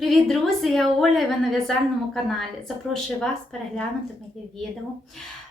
Привіт, друзі! Я Оля і ви на в'язальному каналі. Запрошую вас переглянути моє відео.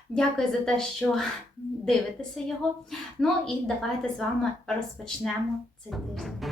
Дякую за те, що дивитеся його. Ну і давайте з вами розпочнемо цей тиждень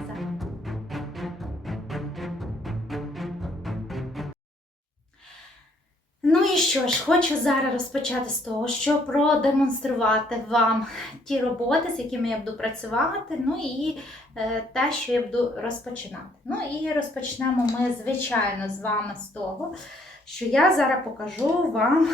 і що ж, хочу зараз розпочати з того, що продемонструвати вам ті роботи, з якими я буду працювати, ну і е, те, що я буду розпочинати. Ну і розпочнемо ми, звичайно, з вами з того, що я зараз покажу вам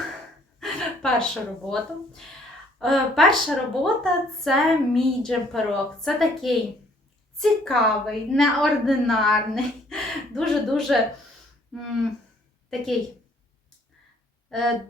першу роботу. Е, перша робота це мій джемперок. Це такий цікавий, неординарний, дуже-дуже такий. Е,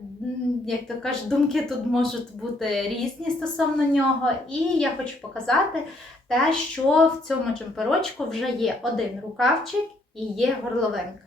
як то кажуть, думки тут можуть бути різні стосовно нього. І я хочу показати те, що в цьому джемперочку вже є один рукавчик і є горловинка.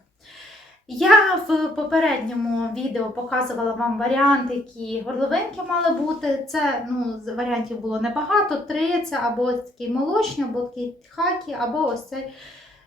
Я в попередньому відео показувала вам варіанти, які горловинки мали бути. Це ну, варіантів було небагато. Три це або такий молочний, або такий хакі, або ось цей,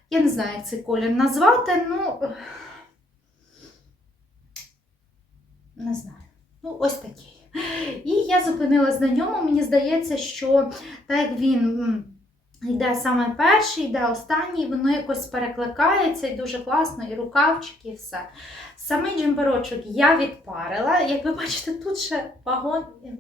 я не знаю, як цей колір назвати. ну... Не знаю. Ну, ось такий. І я зупинилась на ньому. Мені здається, що так як він йде саме перший, йде останній, воно якось перекликається і дуже класно, і рукавчики, і все. Самий джемперочок я відпарила. Як ви бачите, тут ще вагон м,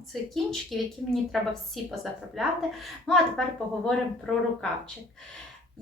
оцих кінчиків, які мені треба всі позаправляти. Ну, а тепер поговоримо про рукавчик.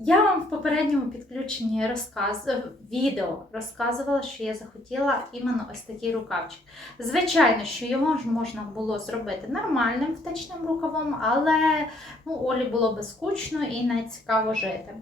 Я вам в попередньому підключенні розказ... відео розказувала, що я захотіла іменно ось такий рукавчик. Звичайно, що його ж можна було зробити нормальним втечним рукавом, але ну, Олі було би скучно і не цікаво жити.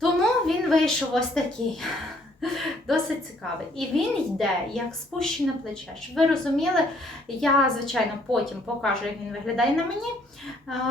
Тому він вийшов ось такий. Досить цікавий. І він йде як спущене плече. Щоб ви розуміли, я, звичайно, потім покажу, як він виглядає на мені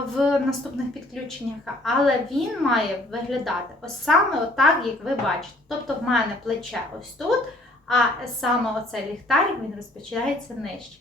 в наступних підключеннях, але він має виглядати ось саме отак, як ви бачите. Тобто в мене плече ось тут, а саме оцей ліхтарик він розпочинається нижче.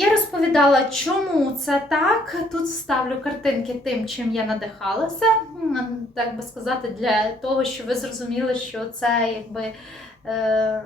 Я розповідала, чому це так. Тут вставлю картинки тим, чим я надихалася, так би сказати, для того, щоб ви зрозуміли, що це якби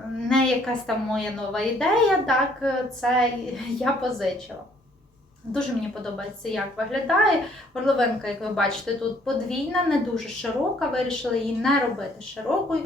не якась там моя нова ідея, так, це я позичила. Дуже мені подобається, як виглядає. Горловинка, як ви бачите, тут подвійна, не дуже широка, вирішила її не робити широкою.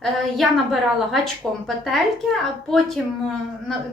Е, я набирала гачком петельки, а потім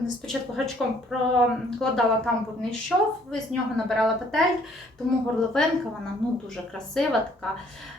е, спочатку гачком прокладала тамбурний шов, з нього набирала петельки, тому горловинка вона ну, дуже красива, така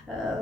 е,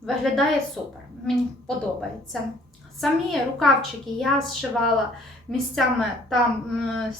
виглядає супер. Мені подобається. Самі рукавчики я зшивала місцями там,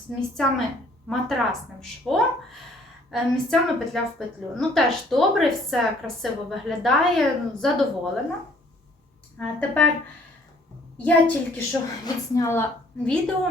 місцями матрасним швом, місцями петля в петлю. Ну, теж добре, все красиво виглядає, ну, задоволена. Тепер я тільки що відзняла відео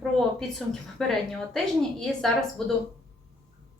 про підсумки попереднього тижня, і зараз буду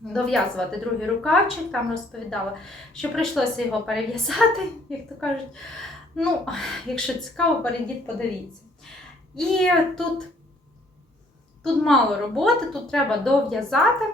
дов'язувати другий рукавчик, там розповідала, що прийшлося його перев'язати, як то кажуть. Ну, якщо цікаво, перейдіть, подивіться. І тут Тут мало роботи, тут треба дов'язати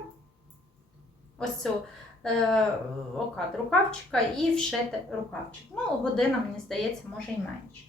ось цю е, окат рукавчика і вшити рукавчик. Ну, година, мені здається, може і менше.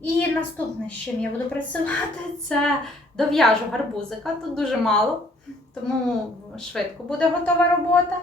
І наступне, з чим я буду працювати, це дов'яжу гарбузика. Тут дуже мало, тому швидко буде готова робота.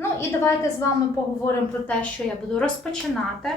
Ну і давайте з вами поговоримо про те, що я буду розпочинати.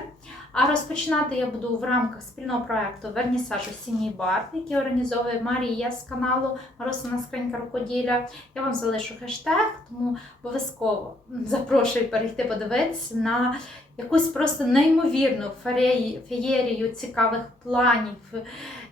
А розпочинати я буду в рамках спільного проєкту Вернісаж осінній бар, який організовує Марія з каналу Росина Скринька Рукоділля. Я вам залишу хештег, тому обов'язково запрошую перейти подивитися на якусь просто неймовірну феєрію цікавих планів,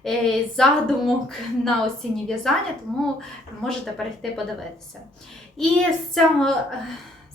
е, задумок на осінні в'язання, тому можете перейти подивитися. І з цього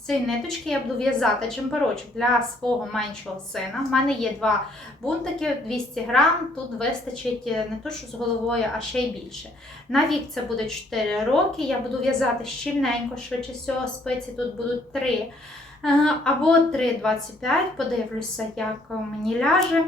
цієї ниточки я буду в'язати чемперочок для свого меншого сина. У мене є два бунтики, 200 грам, тут вистачить е, не то, що з головою, а ще й більше. На вік це буде 4 роки. Я буду в'язати щільненько, швидше всього, спиці тут будуть 3 е, або 3,25. Подивлюся, як мені ляже.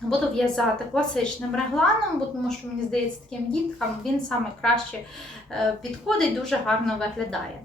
Буду в'язати класичним регланом, тому що, мені здається, таким діткам він саме краще е, підходить, дуже гарно виглядає.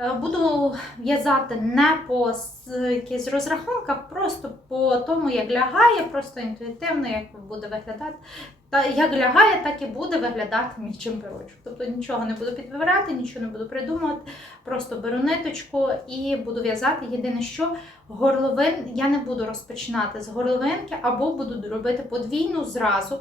Е, Буду в'язати не по якихось розрахунках, просто по тому, як лягає, просто інтуїтивно, як буде виглядати. Та як лягає, так і буде виглядати мій чемперочок. Тобто нічого не буду підбирати, нічого не буду придумувати. Просто беру ниточку і буду в'язати. Єдине, що горловин я не буду розпочинати з горловинки, або буду робити подвійну зразу.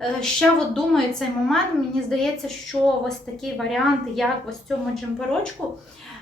Е, Ще от думаю цей момент, мені здається, що ось такий варіант, як ось цьому джемперочку,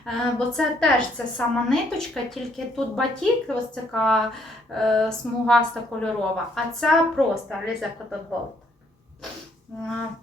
е, бо це теж ця сама ниточка, тільки тут батік, ось така е, смугаста кольорова, а ця просто Alize Cotton Gold.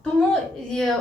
Тому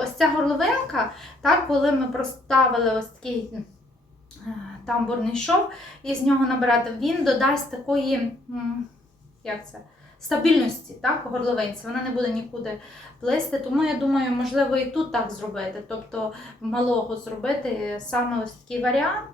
ось ця горловинка, так, коли ми проставили ось такий тамбурний шов і з нього набирати, він додасть такої, як це, стабільності, так, горловинці. Вона не буде нікуди плисти. Тому я думаю, можливо, і тут так зробити. Тобто малого зробити саме ось такий варіант.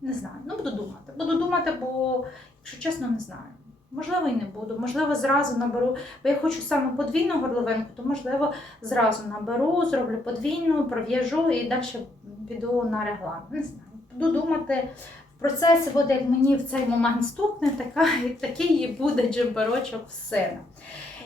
Не знаю, ну буду думати. Буду думати, бо, якщо чесно, не знаю. Можливо, і не буду. Можливо, зразу наберу, бо я хочу саме подвійну горловинку, то можливо зразу наберу, зроблю подвійну, пров'яжу і далі піду на реглан. Не знаю. Буду думати в процесі, от як мені в цей момент стукне, така, такий і буде джемберочок в сина.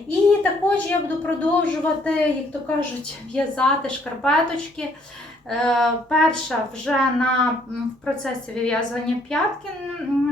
І також я буду продовжувати, як то кажуть, в'язати шкарпеточки. Е, перша вже на, в процесі вив'язування п'ятки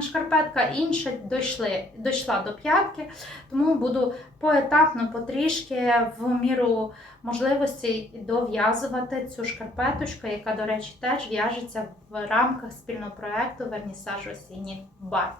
шкарпетка, інша дійшли, дійшла до п'ятки, тому буду поетапно, потрішки, в міру можливості дов'язувати цю шкарпеточку, яка, до речі, теж в'яжеться в рамках спільного проєкту Вернісаж осінній бар.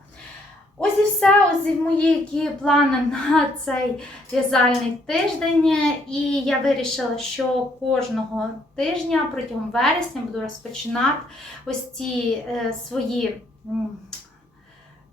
Ось і все, ось і мої які плани на цей в'язальний тиждень. І я вирішила, що кожного тижня протягом вересня буду розпочинати ось ці е, свої м,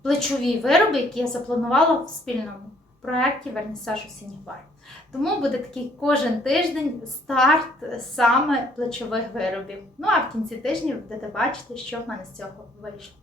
плечові вироби, які я запланувала в спільному проєкті Вернісаж осінніх бар. Тому буде такий кожен тиждень старт саме плечових виробів. Ну а в кінці тижня ви будете бачити, що в мене з цього вийшло.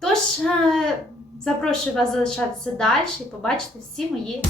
Тож, е, запрошую вас залишатися далі і побачити всі мої.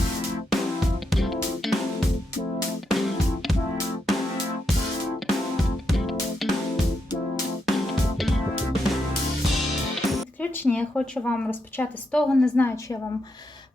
Відключення я хочу вам розпочати з того, не знаю, чи я вам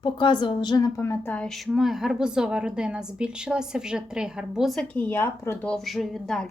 показувала, вже не пам'ятаю, що моя гарбузова родина збільшилася, вже три гарбузики, я продовжую далі.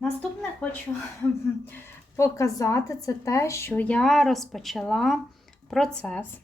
Наступне хочу показати це те, що я розпочала процес.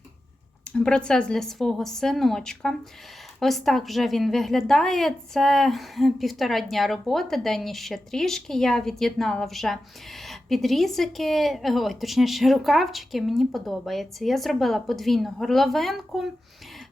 Процес для свого синочка. Ось так вже він виглядає. Це півтора дня роботи, день ще трішки. Я від'єднала вже підрізики, ой, точніше, рукавчики, мені подобається. Я зробила подвійну горловинку.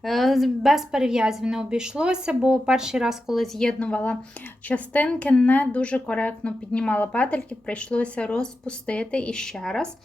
Е, Без перев'язів не обійшлося, бо перший раз, коли з'єднувала частинки, не дуже коректно піднімала петельки, прийшлося розпустити і ще раз.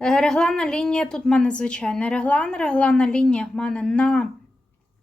Е, Регланна лінія, тут в мене звичайний реглан. Регланна лінія в мене на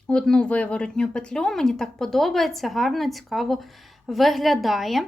одну виворотню петлю. Мені так подобається, гарно, цікаво виглядає.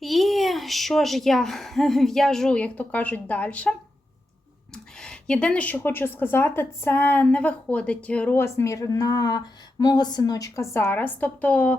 І що ж я в'яжу, як то кажуть, далі. Єдине, що хочу сказати, це не виходить розмір на мого синочка зараз. Тобто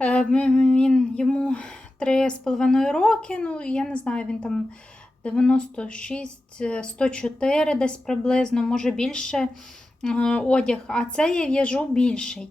е, він йому 3,5 роки, ну я не знаю, він там 96, 104 десь приблизно, може більше е, одяг, а це я в'яжу більший.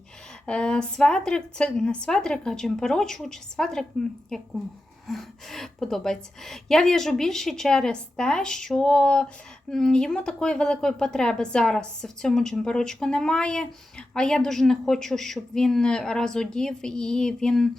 Е, Светрик, це не светрик, а джемперочок, чи светрик, як подобається. Я в'яжу більше через те, що йому такої великої потреби зараз в цьому джемперочку немає. А я дуже не хочу, щоб він раз одів і він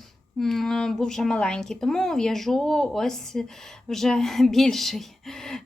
був вже маленький. Тому в'яжу ось вже більший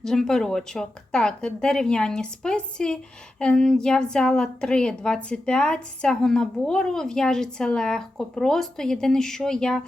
джемперочок. Так, дерев'яні спиці. Е, Я взяла 3,25 з цього набору, в'яжеться легко, просто. Єдине, що я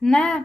не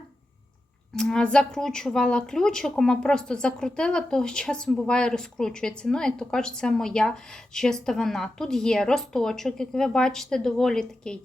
закручувала ключиком, а просто закрутила, того часом буває розкручується. Ну, як то кажуть, це моя чиста вина. Тут є росточок, як ви бачите, доволі такий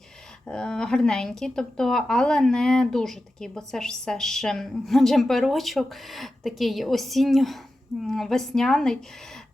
е, гарненький, тобто, але не дуже такий, бо це ж все ж ем, джемперочок, такий осінньо-весняний.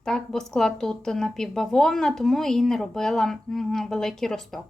Так, бо склад тут напівбавовна, тому і не робила великий росток.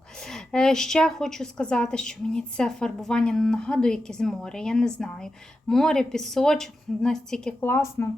Е, Ще хочу сказати, що мені це фарбування нагадує якесь море. Я не знаю. Море, пісочок, настільки класно.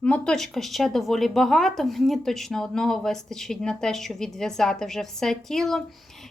Моточка ще доволі багато. Мені точно одного вистачить на те, щоб відв'язати вже все тіло.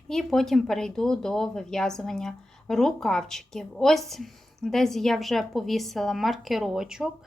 І потім перейду до вив'язування рукавчиків. Ось десь я вже повісила маркерочок.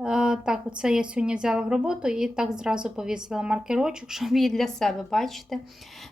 Е, Так, оце я сьогодні взяла в роботу і так зразу повісила маркерочок, щоб і для себе бачити,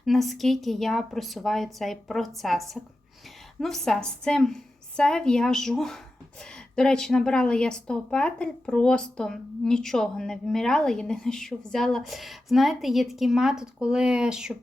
наскільки я просуваю цей процесик. Ну, все, з цим все в'яжу. До речі, набирала я 100 петель, просто нічого не вміряла. Єдине, що взяла, знаєте, є такий метод, коли щоб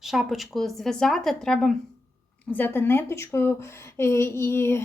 шапочку зв'язати, треба взяти ниточкою і, і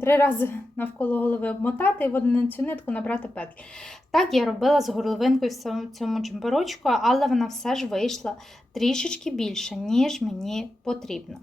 три рази навколо голови обмотати і одну цю нитку набрати петлі. Так я робила з горловинкою в цьому- джемперочку, але вона все ж вийшла трішечки більше, ніж мені потрібно.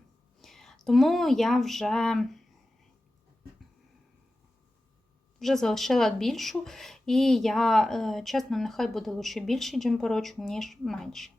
Тому я вже, вже залишила більшу, і я, е, чесно, нехай буде лише більший джемперочок, ніж менший.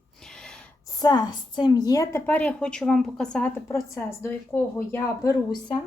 Все, з цим є. Тепер я хочу вам показати процес, до якого я беруся.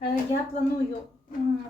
Е, Я планую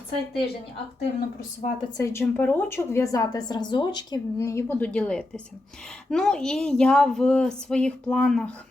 цей тиждень активно просувати цей джемперочок, в'язати зразочки і буду ділитися. Ну і я в своїх планах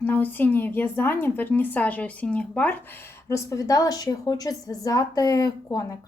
на осіннє в'язання, вернісажі осінніх барв, розповідала, що я хочу зв'язати коник.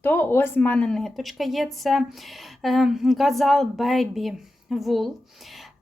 То ось в мене ниточка є. Це е, Gazal Baby Wool.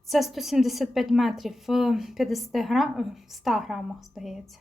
Це 175 метрів в 50 грам, в 100 грамах, здається.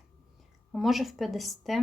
А може в 50.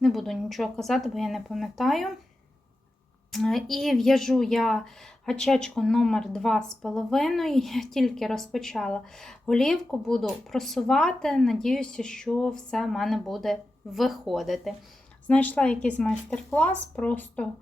Не буду нічого казати, бо я не пам'ятаю. І в'яжу я гачечку номер 2,5. Я тільки розпочала голівку, буду просувати. Надіюся, що все в мене буде виходити. Знайшла якийсь майстер-клас просто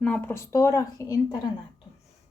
на просторах інтернету.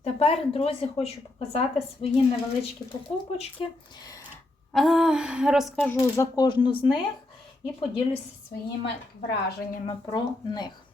Тепер, друзі, хочу показати свої невеличкі покупочки. Розкажу за кожну з них і поділюся своїми враженнями про них.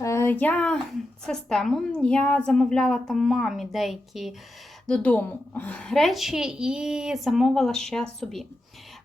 Е, Я систему, я замовляла там мамі деякі додому речі і замовила ще собі.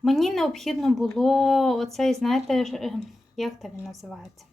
Мені необхідно було оцей, знаєте, е, як це він називається?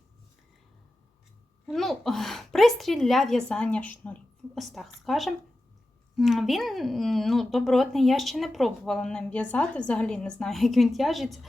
Ну, пристрій для в'язання шнурів. Ось так скажемо. Він ну, добротний, я ще не пробувала ним в'язати, взагалі не знаю, як він тяжеться.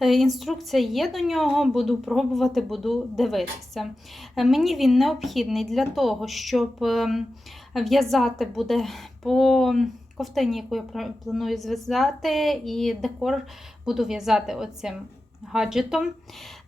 Е, Інструкція є до нього, буду пробувати, буду дивитися. Е, Мені він необхідний для того, щоб ем, в'язати буде по ковтині, яку я планую зв'язати, і декор буду в'язати оцим гаджетом.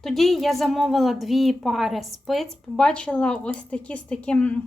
Тоді я замовила дві пари спиць, побачила ось такі з таким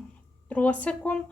тросиком.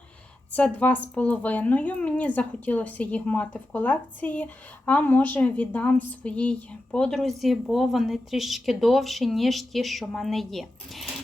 Це два з половиною. Мені захотілося їх мати в колекції, а може віддам своїй подрузі, бо вони трішки довші, ніж ті, що в мене є.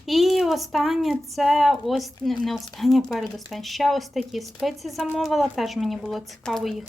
І останнє це ось не останнє, передостаннє. Ще ось такі спиці замовила. Теж мені було цікаво їх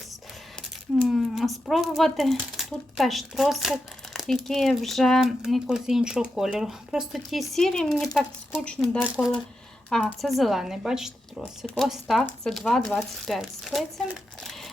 спробувати. Тут теж тросик, який вже якогось іншого кольору. Просто ті сірі, мені так скучно деколи. А, це зелений, бачите, тросик. Ось так, це 2,25 спиці.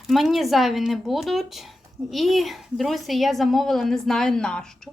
Мені зайві не будуть. І, друзі, я замовила, не знаю нащо.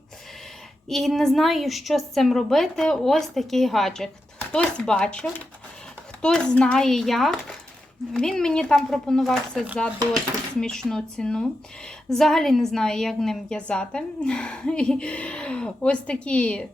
І не знаю, що з цим робити. Ось такий гаджет. Хтось бачив, хтось знає як. Він мені там пропонувався за досить смішну ціну. Взагалі не знаю, як ним в'язати. Ось такі.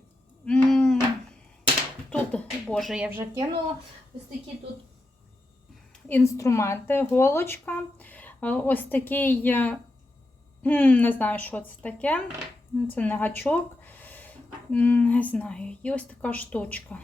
Тут, боже, я вже кинула. Ось такі тут інструменти, голочка. Е, Ось такий, е, не знаю, що це таке. Це не гачок. Не знаю. І ось така штучка.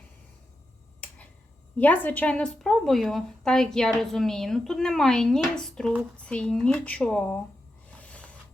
Я, звичайно, спробую, так як я розумію. Ну тут немає ні інструкцій, нічого.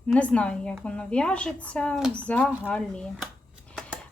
Не знаю, як воно в'яжеться взагалі.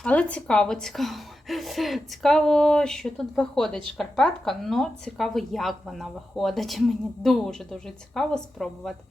Але цікаво, цікаво. Цікаво, що тут виходить шкарпетка, але цікаво, як вона виходить. Мені дуже-дуже цікаво спробувати.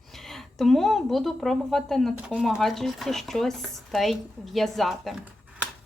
Тому буду пробувати на такому гаджеті щось та й в'язати.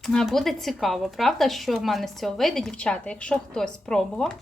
Е, Буде цікаво, правда, що в мене з цього вийде, дівчата. Якщо хтось пробував,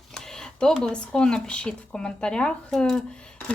то обов'язково напишіть в коментарях, е,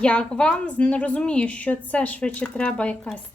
як вам. Розумію, що це швидше треба якась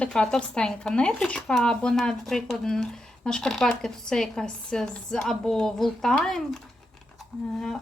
така товстенька ниточка, або, наприклад, на шкарпетки то це якась з або вултайм.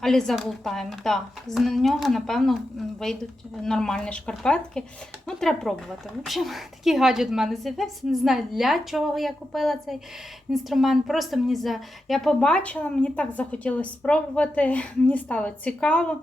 Аліза Вултайм, так. З нього, напевно, вийдуть нормальні шкарпетки. Ну, треба пробувати. В общем, такий гаджет в мене з'явився. Не знаю, для чого я купила цей інструмент. Просто мені за... я побачила, мені так захотілося спробувати, мені стало цікаво.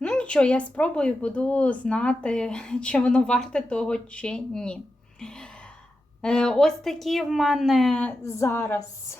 Ну, нічого, я спробую, буду знати, чи воно варте того, чи ні. Е, Ось такі в мене зараз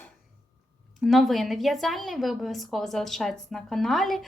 новини в'язальні. Ви обов'язково залишайтесь на каналі.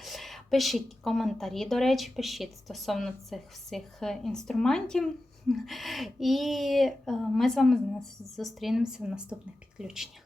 Пишіть коментарі, до речі, пишіть стосовно цих всіх е, інструментів. І е, ми з вами зустрінемося в наступних підключеннях.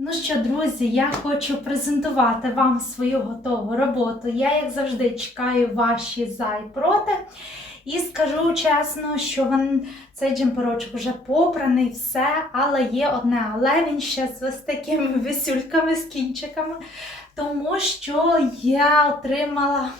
Ну що, друзі, я хочу презентувати вам свою готову роботу. Я, як завжди, чекаю ваші за і проти. І скажу чесно, що він, цей джемперочок вже попраний, все, але є одне, але він ще з ось такими висюльками, з кінчиками, тому що я отримала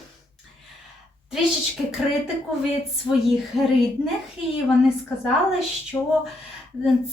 трішечки критику від своїх рідних, і вони сказали, що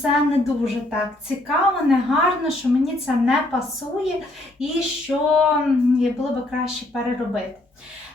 це не дуже так цікаво, не гарно, що мені це не пасує і що було би краще переробити.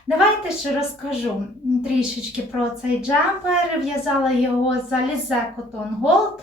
Давайте ще розкажу трішечки про цей джемпер. В'язала його з Alize Cotton Gold.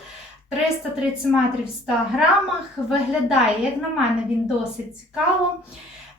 330 метрів в 100 грамах. Виглядає, як на мене, він досить цікаво.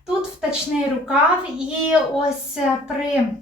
Тут втачний рукав, і ось е, при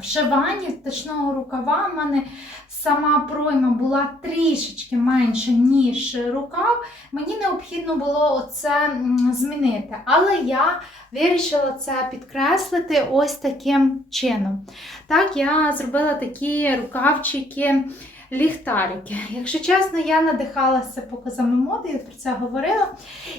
вшиванні точного рукава в мене сама пройма була трішечки менша, ніж рукав. Мені необхідно було оце змінити. Але я вирішила це підкреслити ось таким чином. Так, я зробила такі рукавчики. Ліхтарики. Якщо чесно, я надихалася показами моди, я про це говорила.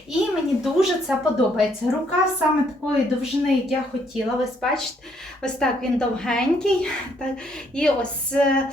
І мені дуже це подобається. Рукав саме такої довжини, як я хотіла. Ви бачите, ось так він довгенький. І ось е,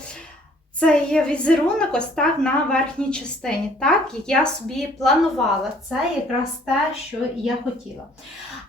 це є візерунок ось так на верхній частині. Так, я собі планувала. Це якраз те, що я хотіла.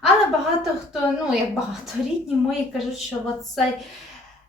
Але багато хто, ну як багато рідні мої кажуть, що цей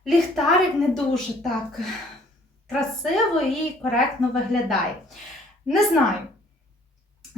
ліхтарик не дуже так красиво і коректно виглядає. Не знаю.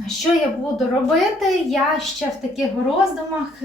Що я буду робити? Я ще в таких роздумах,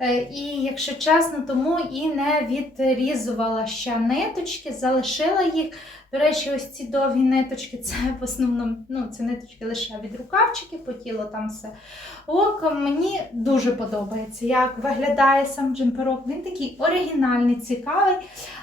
Е, і, якщо чесно, тому і не відрізувала ще ниточки, залишила їх. До речі, ось ці довгі ниточки, це в основному ну, це ниточки лише від рукавчиків, по тілу там все. Ок, мені дуже подобається, як виглядає сам джемперок. Він такий оригінальний, цікавий.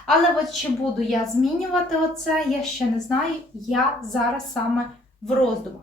Але от чи буду я змінювати оце, я ще не знаю. Я зараз саме в роздумах.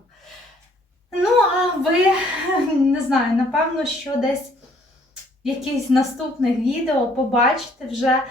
Ну, а ви не знаю, напевно, що десь в якихось наступних відео побачите вже,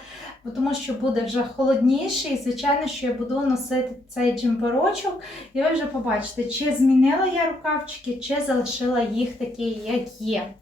бо тому що буде вже холодніше, і, звичайно, що я буду носити цей джемперочок, і ви вже побачите, чи змінила я рукавчики, чи залишила їх такі, як є.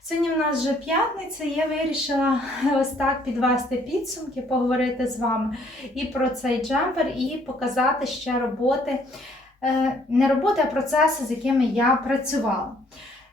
Сьогодні в нас вже п'ятниця, я вирішила ось так підвести підсумки, поговорити з вами і про цей джемпер, і показати ще роботи. Е, Не роботи, а процеси, з якими я працювала.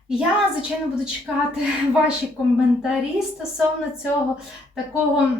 Я, звичайно, буду чекати ваші коментарі стосовно цього такого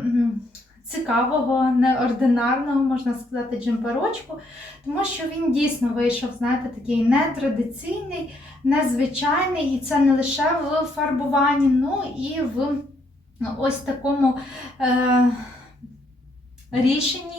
цікавого, неординарного, можна сказати, джемперочку, тому що він дійсно вийшов, знаєте, такий нетрадиційний, незвичайний, і це не лише в фарбуванні, ну і в ось такому е, рішенні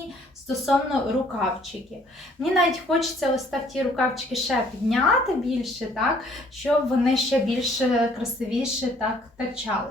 стосовно рукавчиків. Мені навіть хочеться ось так ті рукавчики ще підняти більше, так, щоб вони ще більше красивіше так торчали.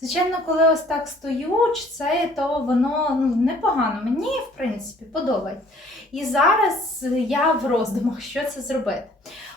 Звичайно, коли ось так стою, це, то воно ну, непогано. Мені, в принципі, подобається. І зараз я в роздумах, що це зробити.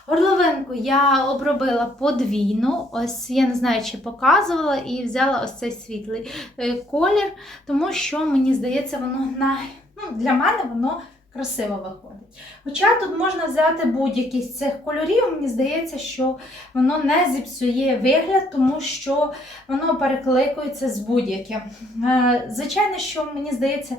Горловинку я обробила подвійну, ось я не знаю, чи показувала, і взяла ось цей світлий е, колір, тому що мені здається, воно най... ну, для мене воно красиво виходить. Хоча тут можна взяти будь-який з цих кольорів, мені здається, що воно не зіпсує вигляд, тому що воно перекликується з будь-яким. Е, Звичайно, що мені здається,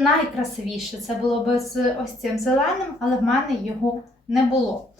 найкрасивіше це було б з ось цим зеленим, але в мене його не було.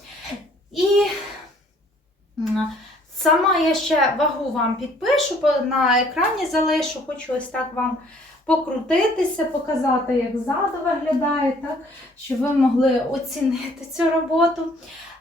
І сама я ще вагу вам підпишу, на екрані залишу, хочу ось так вам покрутитися, показати, як ззаду виглядає, так, щоб ви могли оцінити цю роботу.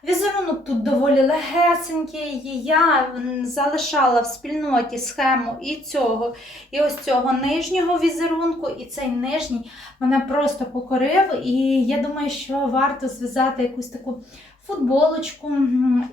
Візерунок тут доволі легесенький. Я залишала в спільноті схему і цього, і ось цього нижнього візерунку, і цей нижній мене просто покорив. І я думаю, що варто зв'язати якусь таку футболочку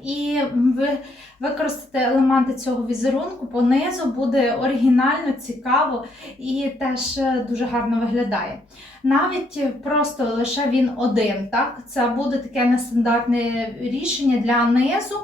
і ви- використати елементи цього візерунку по низу буде оригінально, цікаво і теж е, дуже гарно виглядає. Навіть просто лише він один, так? Це буде таке нестандартне рішення для низу.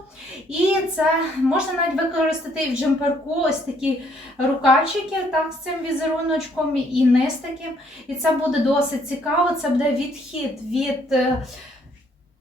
І це можна навіть використати і в джемперку ось такі рукавчики так, з цим візеруночком і низ таким. І це буде досить цікаво. Це буде відхід від.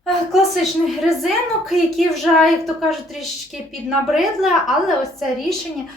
Е, Класичних резинок, які вже, як то кажуть, трішечки піднабридли, але ось це рішення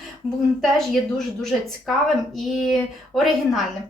теж є дуже-дуже цікавим і оригінальним.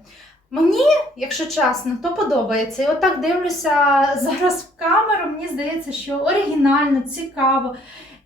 Мені, якщо чесно, то подобається. І отак дивлюся зараз в камеру, мені здається, що оригінально, цікаво.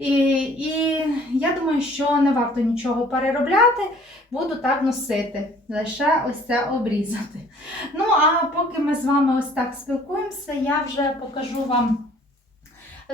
І, і я думаю, що не варто нічого переробляти, буду так носити, лише ось це обрізати. Ну, а поки ми з вами ось так спілкуємося, я вже покажу вам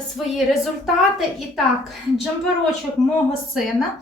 свої результати. І так, джемперочок мого сина.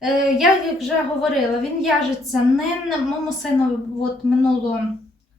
Е, Я, як вже говорила, він в'яжеться не моєму сину от минуло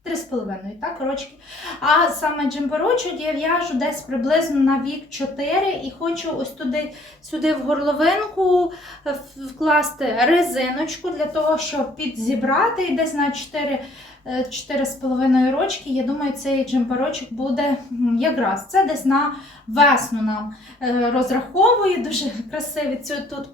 3,5 так, рочки. А саме джемперочок я в'яжу десь приблизно на вік 4 і хочу ось туди, сюди в горловинку е, вкласти резиночку для того, щоб підзібрати і десь на 4 е, 4,5 рочки. Я думаю, цей джемперочок буде якраз це десь на весну нам е, розраховую. Дуже красиві ці тут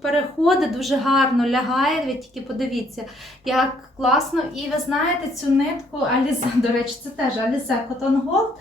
переходи, дуже гарно лягає. Ви тільки подивіться, як класно. І ви знаєте, цю нитку Alize, до речі, це теж Alize Cotton Gold.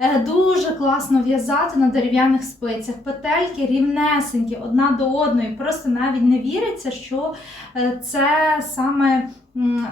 Е, Дуже класно в'язати на дерев'яних спицях. Петельки рівнесенькі, одна до одної. Просто навіть не віриться, що е, це саме м,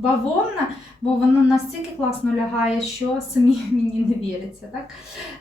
е, напівбавовна, бо воно настільки класно лягає, що самі мені не віриться. Так?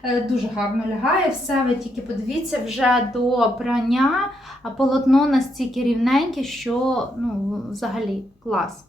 Е, Дуже гарно лягає. Все, ви тільки подивіться вже до прання, а полотно настільки рівненьке, що ну, взагалі клас.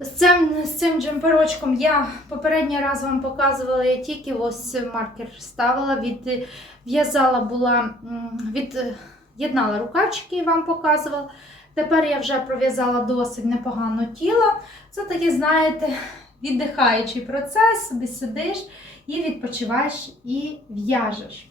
З цим, з цим джемперочком я попередній раз вам показувала, я тільки ось маркер ставила, від, в'язала була, м, від'єднала рукавчики і вам показувала. Тепер я вже пров'язала досить непогано тіло. Це такий, знаєте, віддихаючий процес, собі сидиш і відпочиваєш і в'яжеш.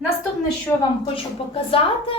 Наступне, що вам хочу показати,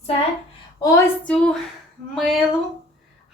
це ось цю милу,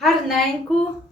гарненьку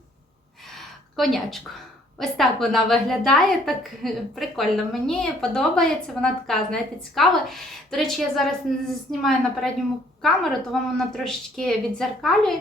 конячку. Ось так вона виглядає, так прикольно. Мені подобається, вона така, знаєте, цікава. До речі, я зараз знімаю на передньому камеру, то вам вона трошечки відзеркалює.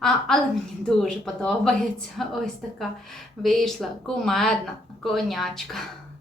А, але мені дуже подобається. Ось така вийшла кумедна конячка.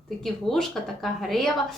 Такі вушка, така грива.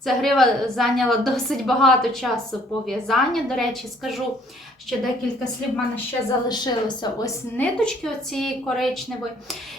Ця грива зайняла досить багато часу по в'язанню. До речі, скажу, що декілька слів в мене ще залишилося ось ниточки оцієї коричневої.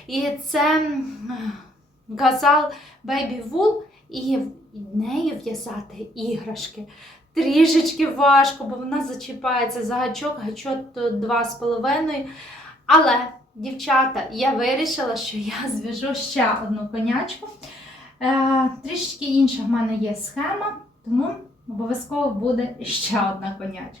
І це газал Baby Wool, і нею в'язати іграшки. Трішечки важко, бо вона зачіпається за гачок, гачок тут 2,5. Але, дівчата, я вирішила, що я зв'яжу ще одну конячку. Е, трішечки інша в мене є схема, тому обов'язково буде ще одна конячка.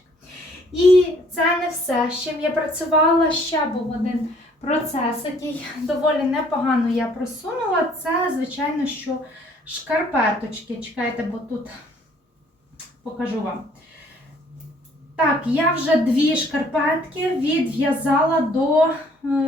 І це не все, з чим я працювала. Ще був один процес, який доволі непогано я просунула. Це, звичайно, що шкарпеточки. Чекайте, бо тут покажу вам. Так, я вже дві шкарпетки відв'язала до е,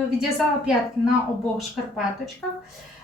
відв'язала п'ятки на обох шкарпеточках.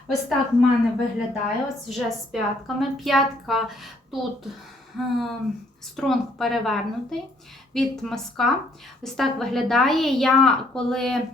Ось так в мене виглядає. Ось вже з п'ятками. П'ятка тут е, стронг перевернутий від мазка. Ось так виглядає. Я коли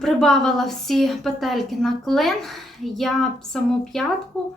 прибавила всі петельки на клин, я саму п'ятку,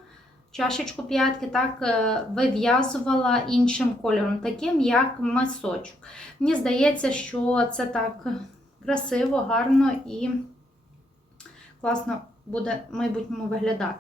чашечку п'ятки так е, вив'язувала іншим кольором, таким як масочок. Мені здається, що це так красиво, гарно і класно буде в майбутньому виглядати.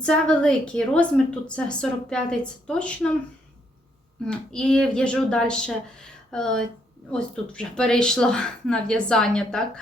Це великий розмір, тут це 45-й, це точно. І в'яжу далі. е, Ось тут вже перейшла на в'язання, так?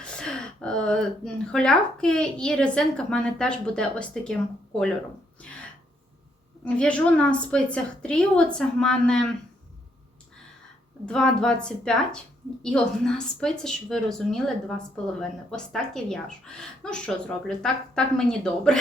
Е, Холявки і резинка в мене теж буде ось таким кольором. В'яжу на спицях тріо, це в мене 2,25 і одна спиця, щоб ви розуміли, 2,5. Ось так і в'яжу. Ну, що зроблю? Так, так мені добре.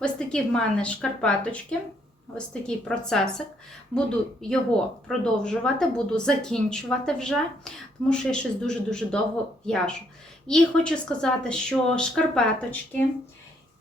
Ось такі в мене шкарпеточки. Ось такий процесик. Буду його продовжувати, буду закінчувати вже, тому що я щось дуже-дуже довго в'яжу. І хочу сказати, що шкарпеточки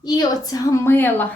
і оця мила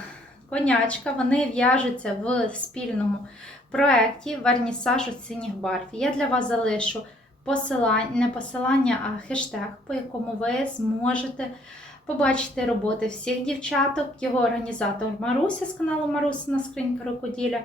конячка, вони в'яжуться в спільному проєкті Вернісаж осінніх барв. Я для вас залишу посилання, не посилання, а хештег, по якому ви зможете побачити роботи всіх дівчаток, його організатор Маруся з каналу Марусина Скринька Рукоділля.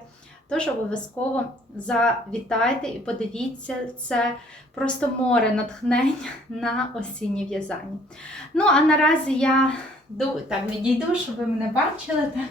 Тож обов'язково завітайте і подивіться, це просто море натхнення на осіннє в'язання. Ну, а наразі я так, відійду, щоб ви мене бачили. Так.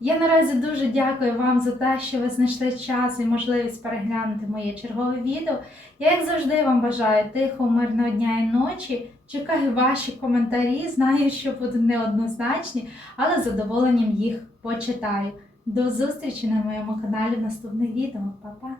Я наразі дуже дякую вам за те, що ви знайшли час і можливість переглянути моє чергове відео. Я, як завжди, вам бажаю тихого, мирного дня і ночі. Чекаю ваші коментарі. Знаю, що будуть неоднозначні, але з задоволенням їх почитаю. До зустрічі на моєму каналі в наступних відео. Па-па!